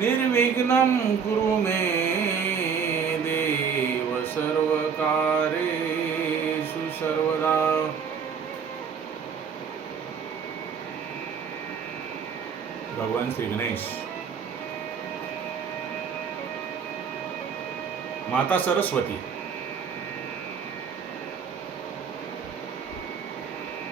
निर्विघ्नं कुरु मे देव सर्वकारेषु सर्वदा। भगवान श्री गणेश माता सरस्वती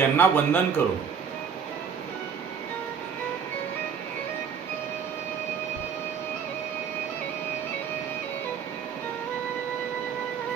यांना वंदन करू.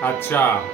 आजच्या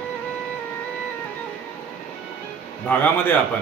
भागामध्ये आपण.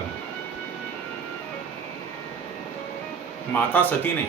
माता सतीने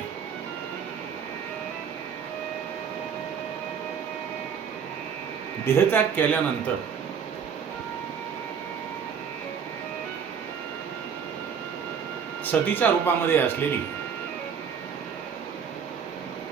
देहत्याग केल्यानंतर. सतीच्या रूपामध्ये असलेली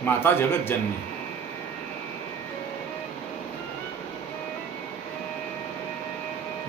माता जगत जगज्जननी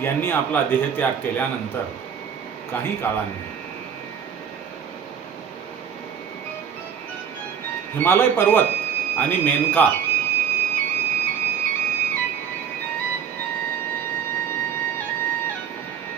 यांनी आपला देहत्याग केल्यानंतर काही काळांनी हिमालय पर्वत आणि मेनका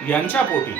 यांच्या पोटी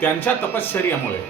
त्यांच्या तपश्चर्यामुळे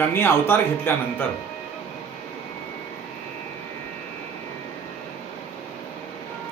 त्यांनी अवतार घेतल्यानंतर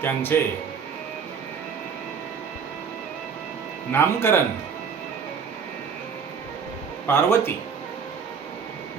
त्यांचे नामकरण पार्वती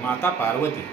माता पार्वती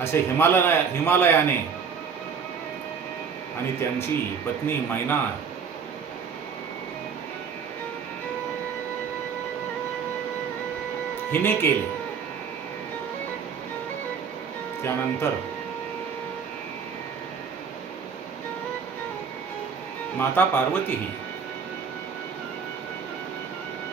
असे हिमालय हिमालयाने आणि त्यांची पत्नी मैना हिने केले. त्यानंतर माता पार्वती ही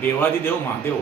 देवादिदेव महादेव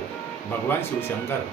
भगवान शिवशंकर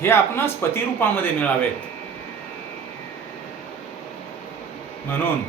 हे आपणास पतिरूपामध्ये मिळावेत. म्हणून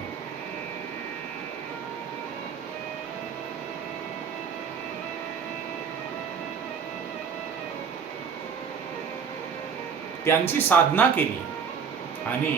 त्यांची साधना केली. आणि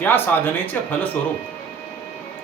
त्या साधनेचे फलस्वरूप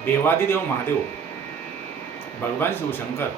देवादिदेव महादेव भगवान शिवशंकर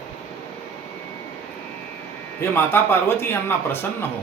हे माता पार्वती यांना प्रसन्न हो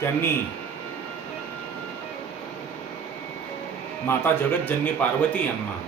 त्यांनी माता जगतजननी पार्वती यांना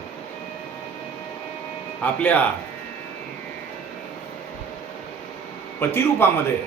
आपल्या पतिरूपामध्ये.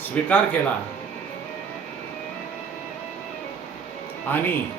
स्वीकार केला. आणि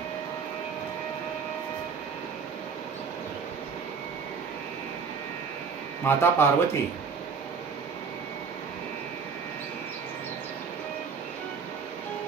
माता पार्वती.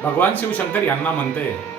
भगवान शिवशंकर यांना म्हणते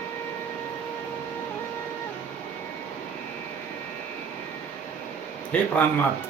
हे प्राणनाथ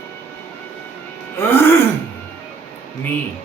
मी.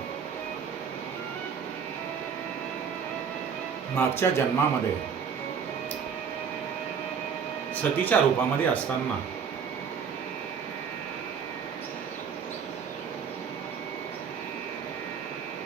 मागच्या जन्मामध्ये. सतीच्या रूपामध्ये असताना.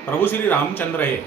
प्रभू श्री रामचंद्र हे.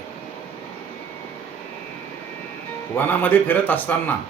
वनामध्ये फिरत असताना.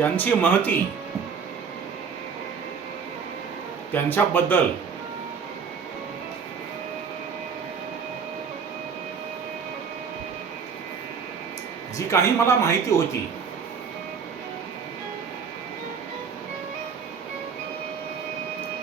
त्यांची महती त्यांच्याबद्दल जी काही मला माहिती होती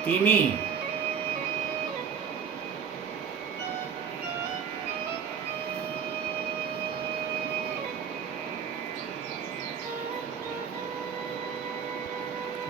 ती मी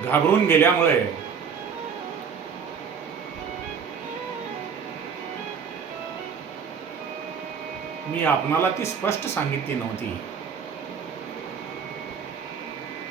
घाबरून गेल्यामुळे. मी आपणाला ती स्पष्ट सांगितली नव्हती.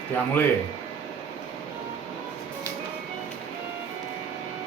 त्यामुळे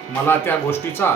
मला त्या गोष्टीचा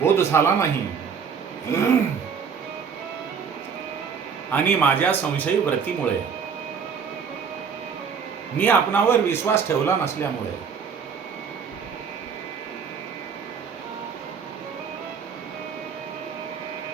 बोध झाला नाही. आणि माझ्या संशयी व्रतीमुळे मी आपणावर विश्वास ठेवला नसल्यामुळे.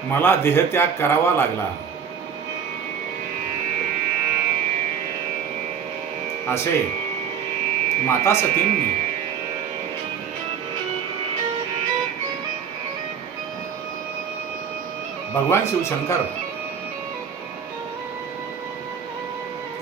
मला देहत्याग करावा लागला. असे माता सतींनी भगवान शिवशंकर.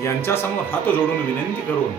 यांच्यासमोर हात जोडून विनंती करून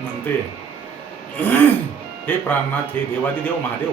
म्हणते हे प्राणनाथ हे देवादिदेव महादेव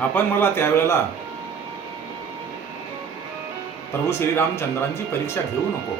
आपण मला त्यावेळेला प्रभू श्रीरामचंद्रांची परीक्षा घेऊ नको.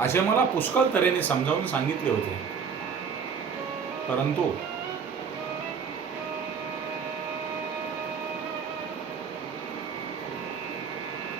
असे मला पुष्कळ तऱ्हेने समजावून सांगितले होते. परंतु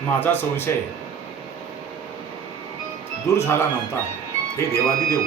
माझा संशय. दूर झाला नव्हता. हे देवादिदेव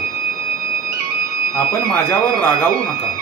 आपण माझ्यावर रागावू नका.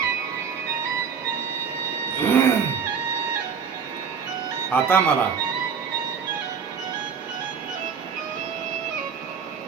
आता मला.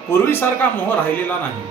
पूर्वीसारखा मोह राहिलेला नाही.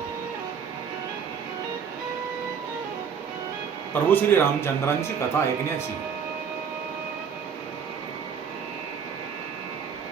प्रभू श्री रामचंद्रांची कथा ऐकण्याची.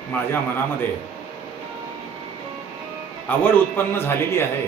माझ्या मनामध्ये. आवड उत्पन्न झालेली आहे.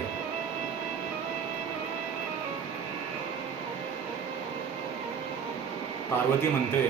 पार्वती म्हणते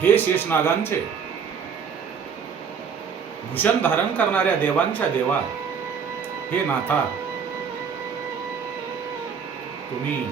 हे शेषनागांचे भूषण धारण करणाऱ्या देवांच्या देवा हे नाथा तुम्ही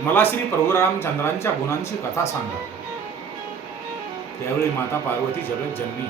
मला श्री प्रभुरामचंद्रांच्या गुणांची कथा सांगा. त्यावेळी माता पार्वती जगत जन्मी.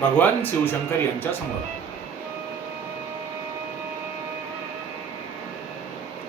भगवान शिवशंकर यांच्या समोर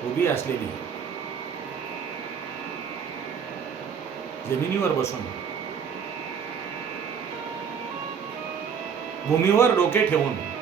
उभी असलेली. जमिनीवर बसून. भूमीवर डोके ठेवून.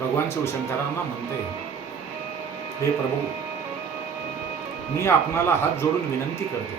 भगवान शिवशंकरांना म्हणते हे प्रभू मी आपणाला हात जोडून विनंती करते.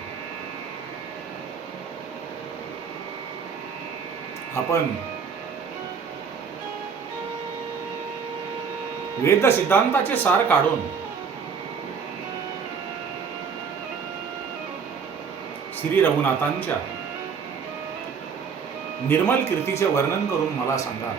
आपण वेद सिद्धांताचे सार काढून श्री रघुनाथांच्या निर्मल कीर्तीचे वर्णन करून मला सांगा.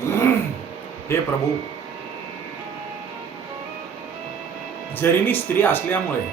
हे प्रभू जरी मी स्त्री असल्यामुळे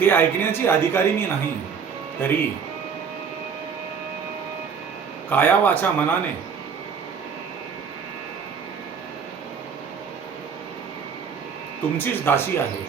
ते ऐकण्याची अधिकारी मी नाही तरी कायावाच्या मनाने तुमचीच दासी आहे.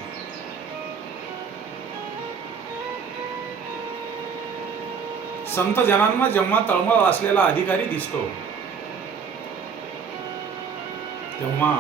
संत जनांना जेव्हा तळमळ असलेला अधिकारी दिसतो तेव्हा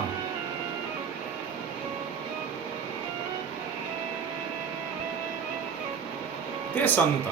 ते संत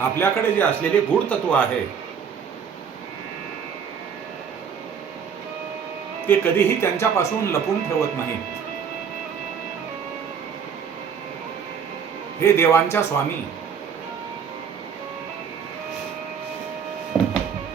आपल्याकडे जे असलेले गूढ तत्व आहे ते कधीही त्यांच्यापासून लपून ठेवत नाहीत. हे देवांच्या स्वामी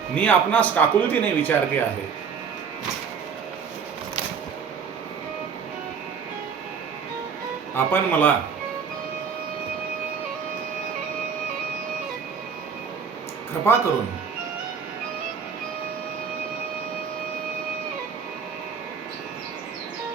मी आपणास काकुलतीने विचारते आहे. आपण मला कृपा करून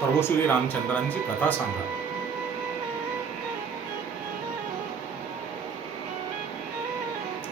प्रभू श्री रामचंद्रांची कथा सांगा.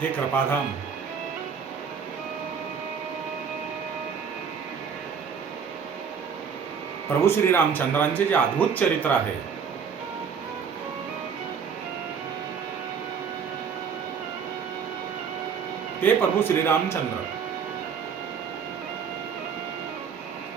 हे कृपाधाम प्रभू श्रीरामचंद्रांचे जे अद्भुत चरित्र आहे. ते प्रभू श्रीरामचंद्र.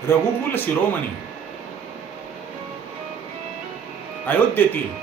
रघुकुल शिरोमणी. अयोध्येतील.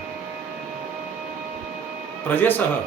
प्रजेसह.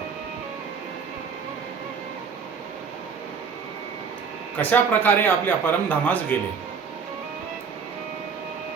कशा प्रकारे आपल्या परमधामास गेले?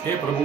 हे प्रभू.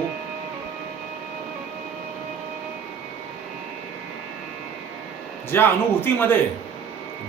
ज्या अनुभूतीमध्ये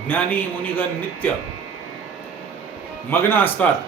ज्ञानी मुनिगण नित्य मग्न असतात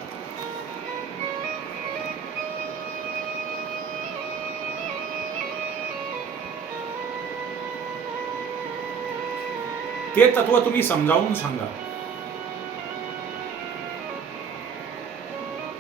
ते तत्व तुम्ही समजावून सांगा.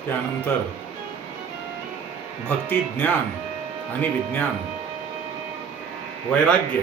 त्यानंतर भक्ती ज्ञान आणि विज्ञान. वैराग्य.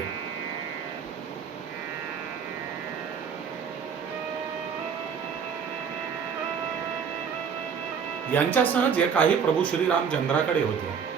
यांच्यासह जे काही प्रभू श्रीरामचंद्राकडे होते.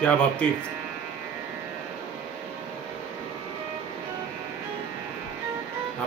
त्या बाबतीत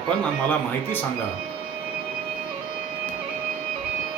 आपण मला माहिती सांगा.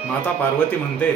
माता पार्वती म्हणते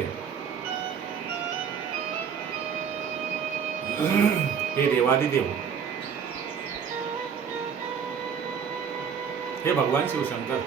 हे देवादिदेव हे भगवान शिवशंकर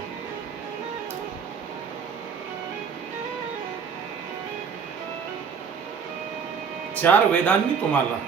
चार वेदांनी तुम्हाला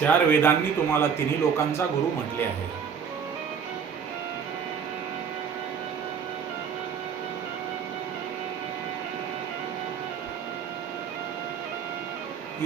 चार वेदांनी तुम्हाला तिन्ही लोकांचा गुरु म्हटले आहे.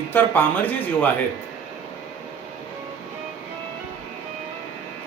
इतर पामर जे जीव आहेत.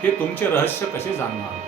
हे तुमचे रहस्य कसे जाणणार?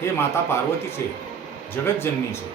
हे माता पार्वतीचे जगतजननीचे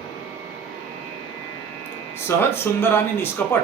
सहज सुंदर आणि निष्कपट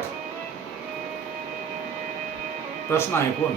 प्रश्न ऐकून.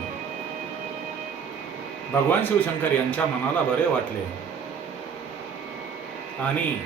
भगवान शिवशंकर यांच्या मनाला बरे वाटले. आणि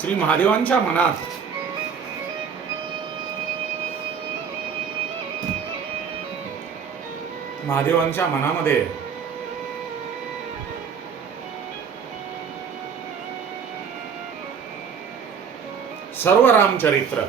श्री महादेवांच्या मनात महादेवांच्या मनामध्ये सर्व रामचरित्र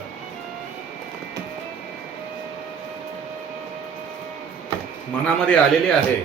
मनामध्ये आलेले आहे.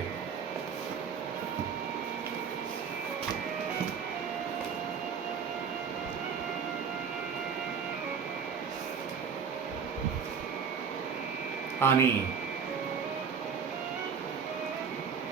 आणि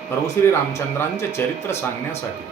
प्रभू श्री रामचंद्रांचे चरित्र सांगण्यासाठी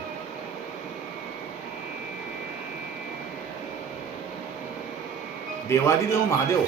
देवादिदेव महादेव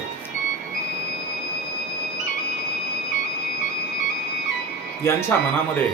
यांच्या मनामध्ये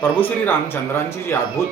प्रभू श्री रामचंद्रांची जी अद्भुत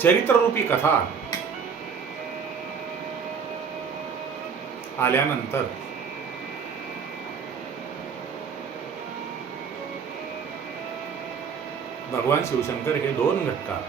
चरित्ररूपी कथा आल्यानंतर भगवान शिवशंकर हे दोन घटका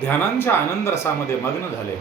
ध्यानांच्या आनंद रसामध्ये मग्न झाले.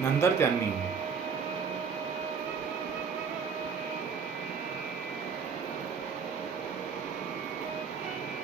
नंतर त्यांनी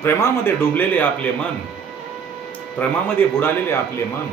प्रेमामध्ये डुबलेले आपले मन प्रेमामध्ये बुडालेले आपले मन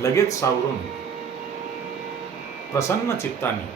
लगेच सावरून प्रसन्न चित्ताने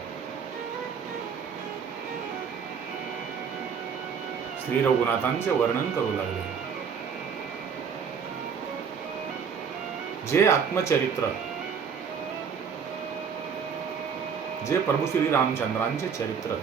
श्री रघुनाथांचे वर्णन करू लागले. जे आत्मचरित्र जे प्रभू श्री रामचंद्रांचे चरित्र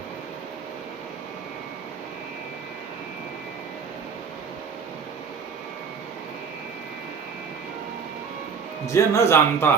जे न जाणता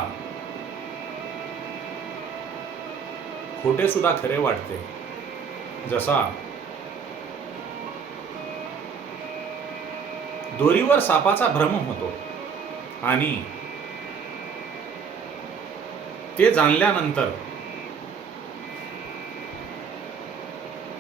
खोटे सुद्धा खरे वाटते. जसा दोरीवर सापाचा भ्रम होतो आणि ते जाणल्यानंतर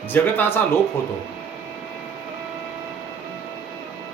जगताचा लोप होतो.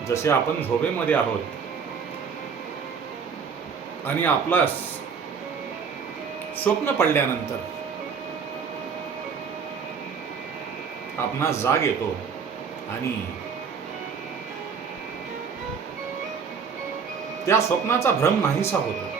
जसे आपण झोपेमध्ये आहोत आणि आपला स्वप्न पडल्यानंतर आपणा जाग येतो आणि त्या स्वप्नाचा भ्रम नाहीसा होतो.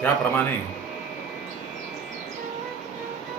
त्याप्रमाणे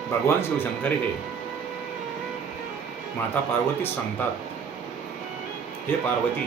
भगवान शिवशंकर हे माता पार्वती सांगतात हे पार्वती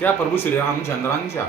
त्या प्रभू श्रीरामचंद्रांच्या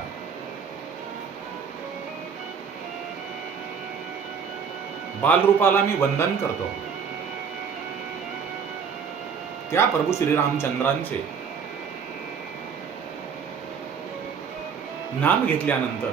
बालरूपाला मी वंदन करतो. त्या प्रभू श्रीरामचंद्रांचे नाम घेतल्यानंतर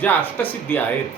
ज्या अष्टसिद्धी आहेत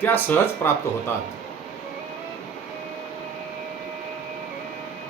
त्या सहज प्राप्त होतात.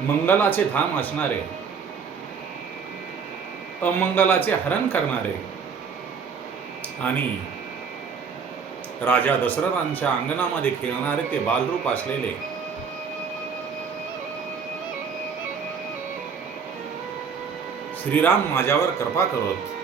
मंगलाचे धाम असणारे अमंगलाचे हरण करणारे आणि राजा दशरथांच्या अंगणामध्ये खेळणारे ते बालरूप असलेले. श्रीराम माझ्यावर कृपा करत.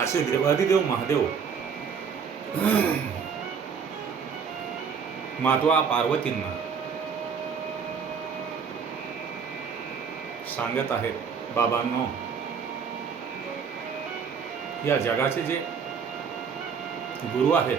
असे देवादिदेव महादेव. मातवा पार्वतींना. सांगत आहेत बाबांनो या जगाचे जे गुरु आहेत.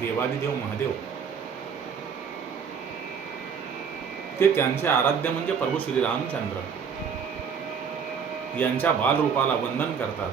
देवादिदेव महादेव. ते त्यांचे आराध्य म्हणजे प्रभू श्री रामचंद्र यांच्या बालरूपाला वंदन करतात.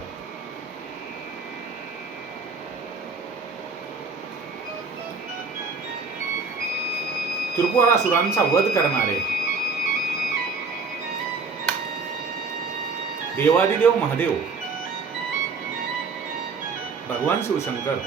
त्रिपुरासुरांचा वध करणारे. देवादिदेव महादेव. भगवान शिवशंकर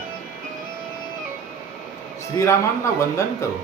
श्रीरामांना वंदन करून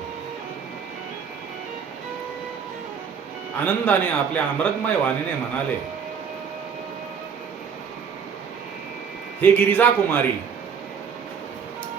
आनंदाने आपल्या अमृतमय वाणीने म्हणाले हे गिरिजा कुमारी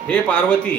हे पार्वती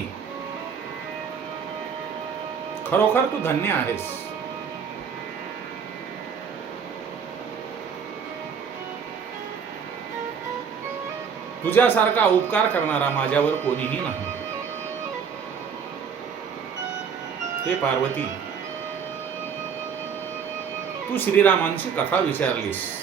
खरोखर तू धन्य आहेस. तुझ्यासारखा उपकार करणारा माझ्यावर कोणीही नाही. हे पार्वती तू श्रीरामांची कथा विचारलीस.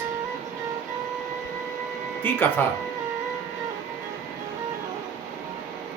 ती कथा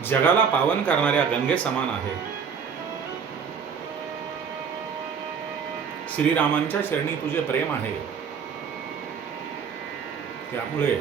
जगाला पावन करणाऱ्या गंगे समान आहे. श्रीरामांच्या शरणी तुझे प्रेम आहे. त्यामुळे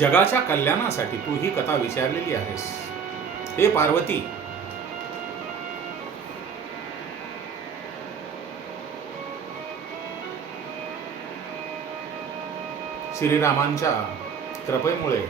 जगाच्या कल्याणासाठी तू ही कथा विचारलेली आहेस. हे पार्वती. श्रीरामांच्या कृपेमुळे.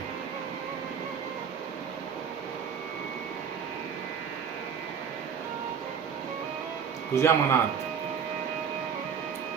तुझ्या मनात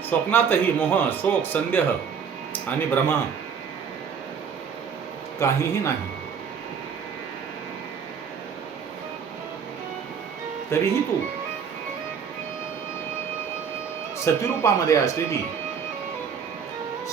स्वप्नातही मोह शोक संदेह आणि भ्रम काहीही नाही. तरीही तू सतिरूपामध्ये असलेली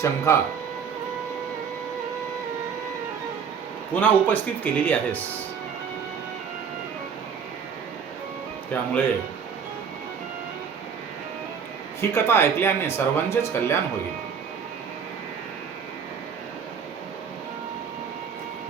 शंका पुन्हा उपस्थित केलेली आहेस. त्यामुळे ही कथा ऐकल्याने सर्वांचेच कल्याण होईल.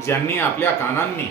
ज्यांनी आपल्या कानांनी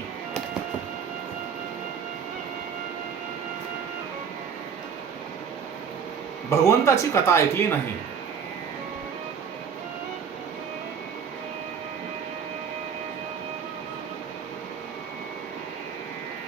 भगवंताची कथा ऐकली नाही.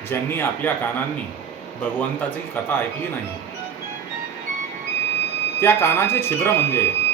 ज्यांनी आपल्या कानांनी भगवंताची कथा ऐकली नाही. त्या कानाचे छिद्र म्हणजे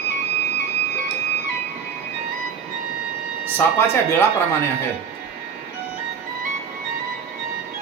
सापाच्या बिळाप्रमाणे आहेत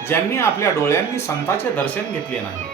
ज्यांनी आपल्या डोळ्यांनी संताचे दर्शन घेतले नाही.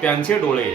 त्यांचे डोळे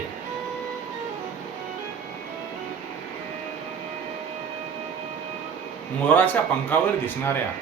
मोराच्या पंखावर दिसणाऱ्या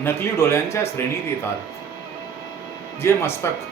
नकली डोळ्यांच्या श्रेणीत येतात. जे मस्तक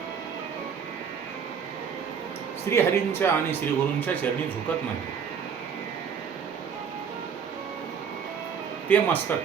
श्रीहरींच्या आणि श्रीगुरूंच्या चरणी झुकत नाही. ते मस्तक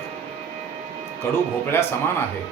कडू भोपळ्या समान आहे.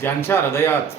ज्यांच्या हृदयात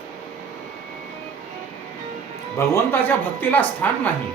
भगवंताच्या भक्तीला स्थान नाही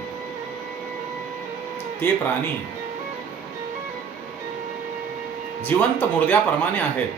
ते प्राणी जिवंत मुर्द्याप्रमाणे आहेत.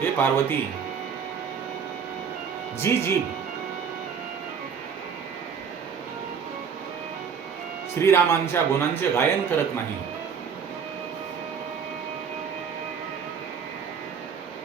हे पार्वती जी जीभ श्रीरामांच्या गुणांचे गायन करत नाही.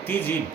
ती जीभ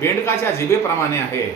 बेंडकाच्या जिभेप्रमाणे आहे.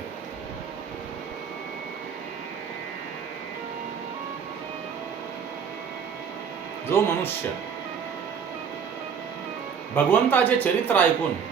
जो मनुष्य भगवंताचे चरित्र ऐकून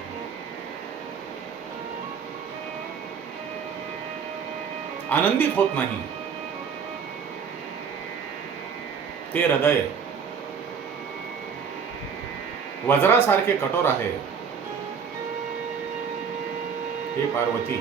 आनंदित होत नाही. ते हृदय वज्रासारखे कठोर आहे. हे पार्वती.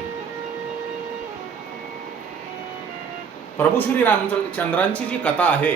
प्रभू श्री रामचंद्रांची जी कथा आहे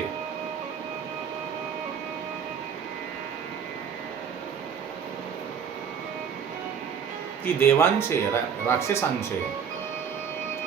ती देवांचे रा- राक्षसांचे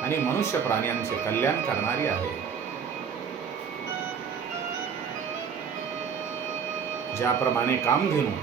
आणि मनुष्य प्राण्यांचे कल्याण करणारी आहे. ज्याप्रमाणे घेऊन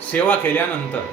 सेवा केल्यानंतर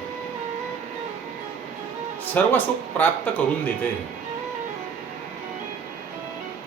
सर्व सुख प्राप्त करून देते.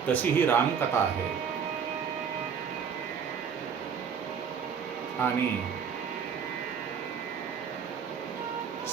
तशी ही रामकथा आहे. आणि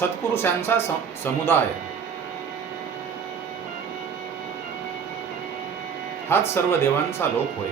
सत्पुरुषांचा समुदाय. हाच सर्व देवांचा लोक होय.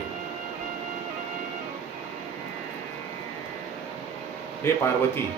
हे पार्वती.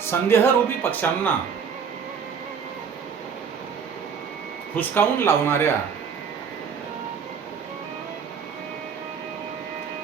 संदेहरूपी पक्षांना हुसकावून लावणाऱ्या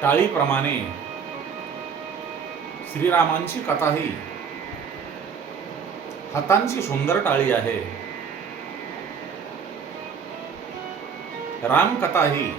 टाळीप्रमाणे श्रीरामांची कथा ही हातांची सुंदर टाळी आहे. रामकथा ही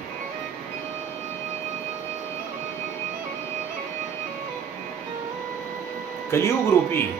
कलियुग रूपी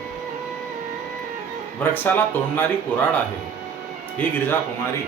वृक्षाला तोडणारी कुराड आहे. ही गिरिजा कुमारी.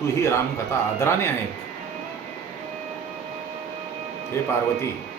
तू ही रामकथा आदराने आहे हे पार्वती.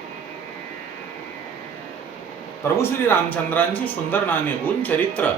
प्रभू श्री रामचंद्रांची सुंदर नाणे गुण चरित्र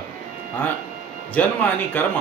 जन्म आणि कर्म.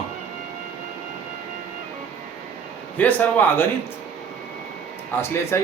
हे सर्व अगणित असल्याचे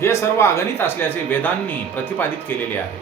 हे सर्व अगणित असल्याचे वेदांनी प्रतिपादित केलेले आहे.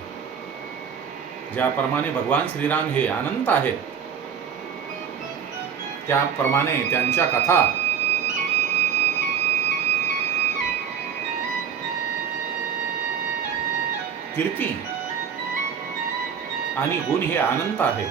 ज्याप्रमाणे भगवान श्रीराम हे अनंत आहेत त्याप्रमाणे त्यांच्या कथा कीर्ती. आणि गुण हे आनंद आहेत.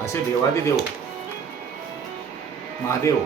असे देवादिदेव महादेव.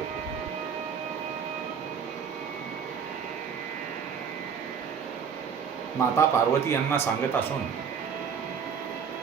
माता पार्वती यांना सांगत असून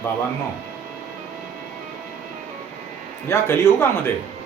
बाबांनो या कलियुगामध्ये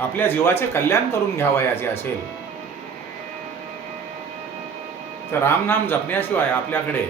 आपल्या जीवाचे कल्याण करून घ्यावयाचे असेल. तर रामनाम जपण्याशिवाय आपल्याकडे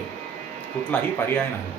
कुठलाही पर्याय नाही.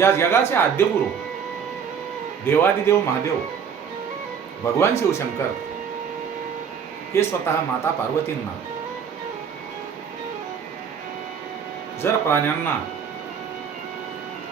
या जगाचे आद्यगुरु देवादिदेव महादेव भगवान शिवशंकर हे स्वतः माता पार्वतींना जर प्राण्यांना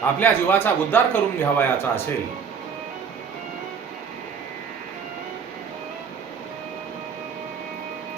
आपल्या जीवाचा उद्धार करून घ्यावयाचा असेल.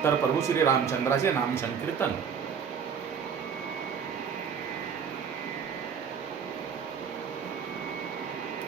तर प्रभू श्री रामचंद्राचे नाम संकीर्तन.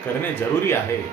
करणे जरुरी आहे.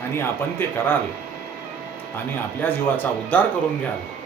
आणि आपण ते कराल. आणि आपल्या जीवाचा उद्धार करून घ्याल.